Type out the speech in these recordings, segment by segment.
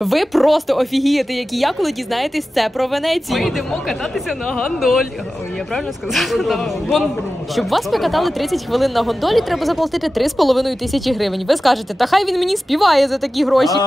Ви просто офігієте, як і я, коли дізнаєтесь це про Венецію. Ми йдемо кататися на гондолі. Ой, я правильно сказала? гон? Щоб вас покатали 30 хвилин на гондолі, треба заплатити 3,5 тисячі гривень. Ви скажете, та хай він мені співає за такі гроші.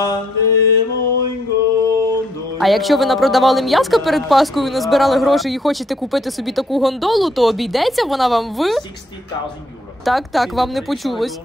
А якщо ви напродавали м'язка перед Паскою, назбирали гроші і хочете купити собі таку гондолу, то обійдеться вона вам в 60,000 так, так, вам не почулось.